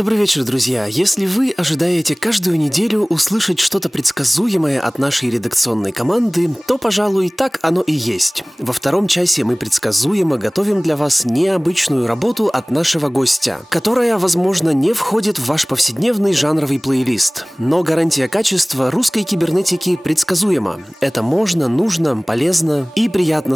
Добрый вечер, друзья. Если вы ожидаете каждую неделю услышать что-то предсказуемое от нашей редакционной команды, то, пожалуй, так оно и есть. Во втором часе мы предсказуемо готовим для вас необычную работу от нашего гостя, которая, возможно, не входит в ваш повседневный жанровый плейлист. Но гарантия качества русской кибернетики предсказуема. Это можно, нужно, полезно и приятно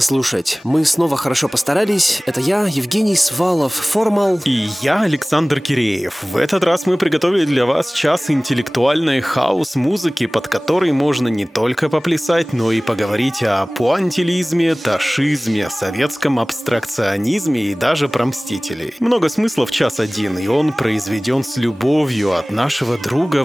слушать. Мы снова хорошо постарались. Это я, Евгений Свалов, Формал. И я, Александр Киреев. В этот раз мы приготовили для вас час интеллектуальной хаос-музыки, под которой можно не только поплясать, но и поговорить о пуантилизме, ташизме, советском абстракционизме и даже про мстителей. Много смысла в час один, и он произведен с любовью от нашего друга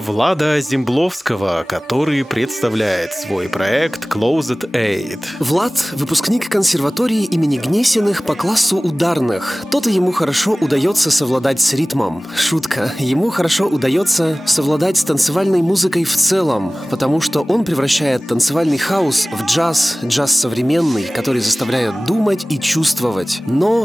Влада Зембловского, который представляет свой проект Closed Aid. Влад – выпускник консерватории имени Гнесиных по классу ударных. То-то ему хорошо удается совладать с ритмом. Шутка редко ему хорошо удается совладать с танцевальной музыкой в целом, потому что он превращает танцевальный хаос в джаз, джаз современный, который заставляет думать и чувствовать. Но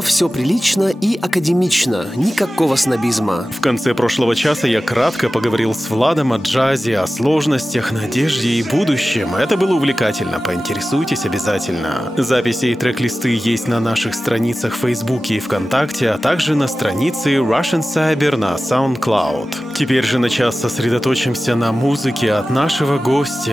все прилично и академично, никакого снобизма. В конце прошлого часа я кратко поговорил с Владом о джазе, о сложностях, надежде и будущем. Это было увлекательно, поинтересуйтесь обязательно. Записи и трек-листы есть на наших страницах в Фейсбуке и ВКонтакте, а также на странице Russian Cyber на SoundCloud. Теперь же на час сосредоточимся на музыке от нашего гостя.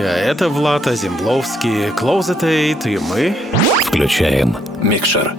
Это Влад Азимбловский, Closet Eight, и мы... Включаем микшер.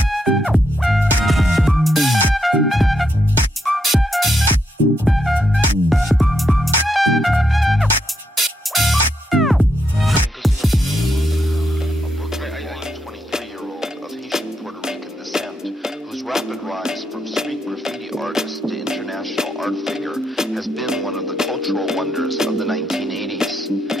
Wonders of the 1980s.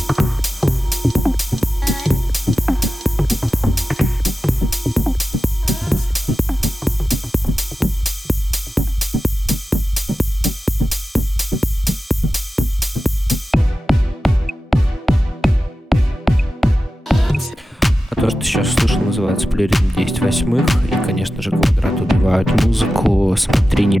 Полиритм 10 восьмых. И, конечно же, квадрат убивают музыку. Смотри, не...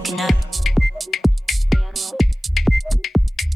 woken up.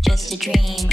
Just a dream.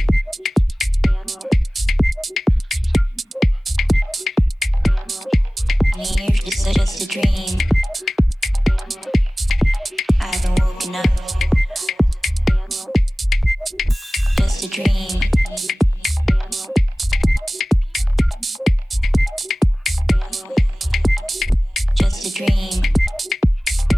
Here's just a, just a dream.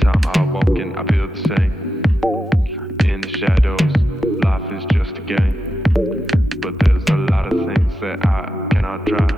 Time I walk in, I feel the same. In the shadows, life is just a game. But there's a lot of things that I cannot try.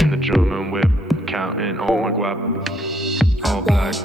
In the German whip, counting on my guap. All black,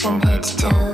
from head to toe.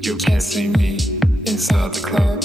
You can't see me inside the club.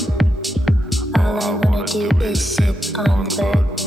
All I wanna do is sip on the bird.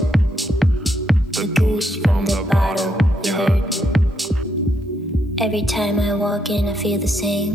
Every time I walk in, I feel the same.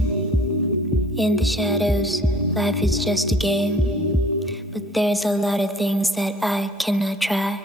In the shadows, life is just a game. But there's a lot of things that I cannot try.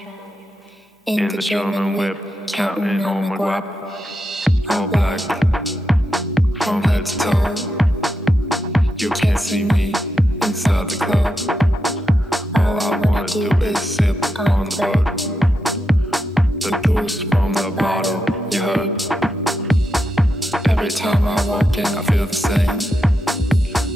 In, the, German whip, counting on my guap. All black, from head to toe.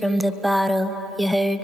From the bottle, you heard.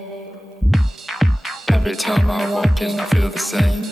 Every time I walk in, I feel the same.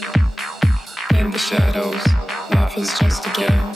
In the shadows, life is just a game.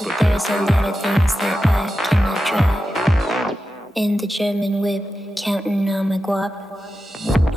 But there's a lot of things that I cannot try. In the German whip, counting on my guap.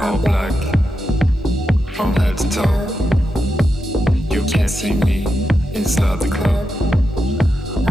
All black from head to toe. You can't see me inside the club.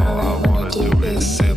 All I wanna do is sip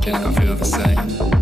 Can I feel the same?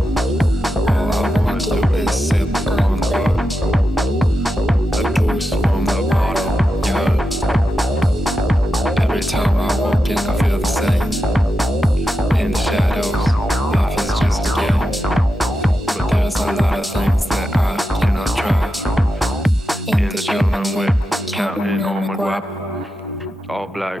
In the whip, counting on my guap. All black,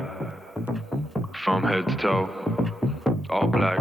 from head to toe. All black,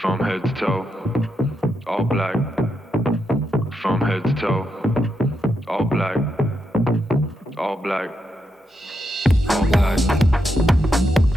from head to toe. All black, from head to toe. All black, all black, all black,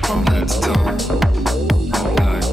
from head to toe. All black,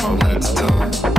from head to toe.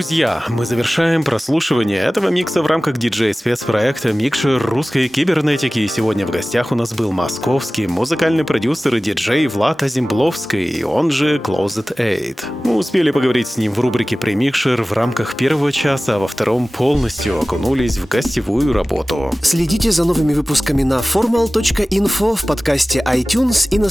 Друзья, мы завершаем прослушивание этого микса в рамках диджей-спецпроекта «Микшер русской кибернетики». И сегодня в гостях у нас был московский музыкальный продюсер и диджей Влад Азимбловский, он же Closet 8. Мы успели поговорить с ним в рубрике «Премикшер» в рамках первого часа, а во втором полностью окунулись в гостевую работу. Следите за новыми выпусками на formal.info в подкасте iTunes и на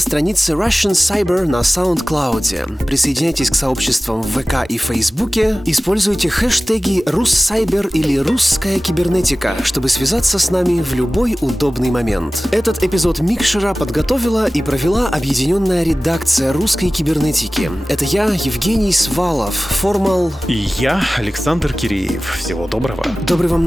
странице Russian Cyber на SoundCloud. Присоединяйтесь к сообществам в ВК и Фейсбуке. Используйте хэштеги «Руссайбер» или «Русская кибернетика», чтобы связаться с нами в любой удобный момент. Этот эпизод Микшера подготовила и провела объединенная редакция русской кибернетики. Это я, Евгений Свалов, Формал. И я, Александр Киреев. Всего доброго. Доброй вам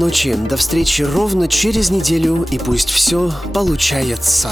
ночи. До встречи ровно через неделю, и пусть все получается.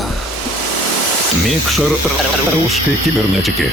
Микшер русской кибернетики.